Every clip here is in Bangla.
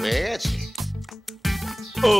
হয়ে গেছে ও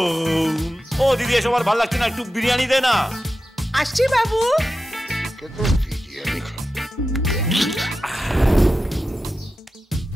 ও দিদি এসব আর ভালো লাগছে না একটু বিরিয়ানি দে না। আসছি বাবু।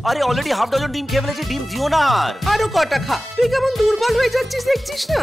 আরে অলরেডি হাফ ডজন ডিম খেয়ে ফেলেছে ডিম দিও না আর। আরও কটা খা। তুই কেমন দুর্বল হয়ে যাচ্ছিস দেখছিস না?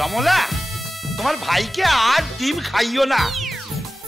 রমলা তোমার ভাইকে আর ডিম খাইও না।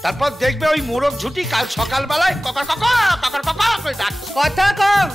তারপর দেখবে ওই মোরগ ঝুটি কাল সকালবেলায় ককর ককর ককর ককর করে কথা কম।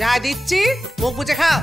যা দিচ্ছি মুখ বুঝে খাও।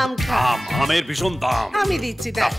আম খা। আম, আমের ভীষণ দাম। আমি দিচ্ছি দাও।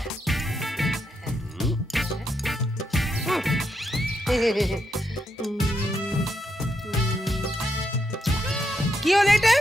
কি হলো এটা?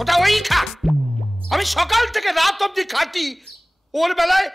ওটা ওই খা আমি সকাল থেকে রাত অবধি খাটি। ওর বেলায়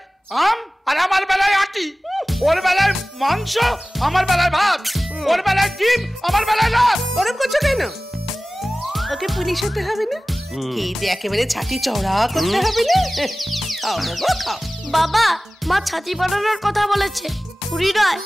আম আর আমার বেলায় আটি। ওর বেলায় মাংস আমার বেলায় ভাত। ওর বেলায় ডিম আমার বেলায় রাত। ওরম করছ কেন? ওকে পুলিশ হতে হবে না? খেয়ে দিয়ে একেবারে ছাতি চড়া করতে হবে না? খাও বাবা খাও। বাবা মা ছাতি বানানোর কথা বলেছে। পুরি নয়।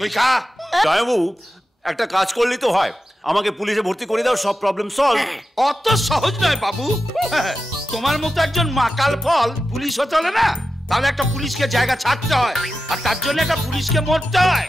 তুই খা। জয়বাবু একটা কাজ করলেই তো হয়। আমাকে পুলিশে ভর্তি করে দাও সব প্রবলেম সলভ অত সহজ নয় বাবু। তোমার মতো একজন মাকাল ফল পুলিশ হতে হলে না তাহলে একটা পুলিশকে জায়গা ছাড়তে হয় আর তার জন্য একটা পুলিশকে মরতে হয়।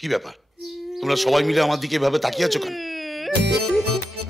কি ব্যাপার? তোমরা সবাই মিলে আমার দিকে এভাবে তাকিয়ে আছো কেন?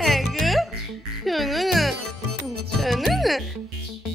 হ্যাঁ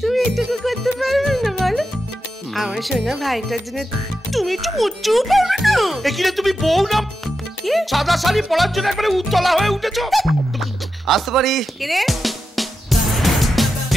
তুমি এটুকু করতে পারবে না বলো। আমার শোনা ভাইটার জন্য তুমি একটু মুচুও পারবে না। এখানে তুমি বউ না? সাদা শাড়ি পরার জন্য একবারে উত্তলা হয়ে উঠেছো? আসতে পারি। কিরে?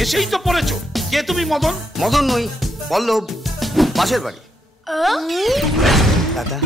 এসেই তো পড়েছো। কে তুমি মদন? মদন নই পল্লব পাশের বাড়ি। দাদা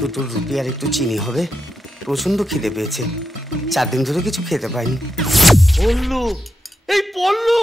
দুটো রুটি আর একটু চিনি হবে। প্রচণ্ড খিদে পেয়েছে। চার দিন ধরে কিছু খেতে পাইনি। পল্লু এই পল্লু!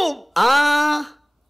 আ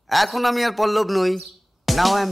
এখন আমি আর পল্লব নই। নাও আই এম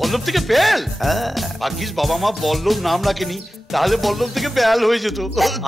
বল্লভ থেকে বেল? ভাগ্যিস বাবা মা বল্লভ নাম রাখেনি তাহলে বল্লভ থেকে বেল হয়ে যেত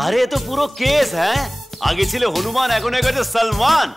আরে এ তো পুরো কেস হ্যাঁ? আগে ছিল হনুমান এখন হয়ে গেছে সলমান।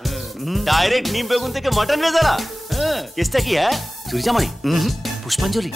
ডাইরেক্ট নিম বেগুন থেকে মাটন রেজারা কেসটা কি হ্যাঁ? জামাই? পুষ্পাঞ্জলি?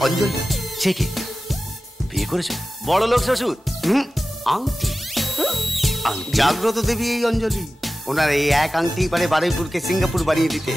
অঞ্জলি। সে কে? বিয়ে করেছ? বড় লোক শ্বশুর আংটি? জাগ্রত দেবী এই অঞ্জলি। ওনার এই এক আংটি পারে বারুইপুরকে সিঙ্গাপুর বানিয়ে দিতে।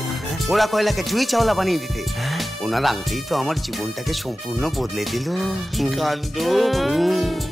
ওরা কয়লাকে জুই চাওলা বানিয়ে দিতে। ওনার আংটি তো আমার জীবনটাকে সম্পূর্ণ বদলে দিল। কাণ্ড?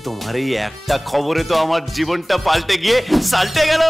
তোমার এই একটা খবরে তো আমার জীবনটা পাল্টে গিয়ে সাল্টে গেল!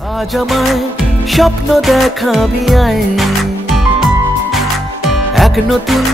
আজ আমায় স্বপ্ন দেখাবি আয়। এক নতুন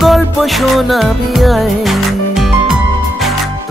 গল্প শোনাবি আয়।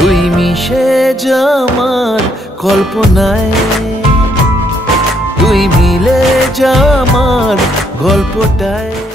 তুই মিশে যা আমার কল্পনায়। তুই মিলে যা আমার গল্পটায়।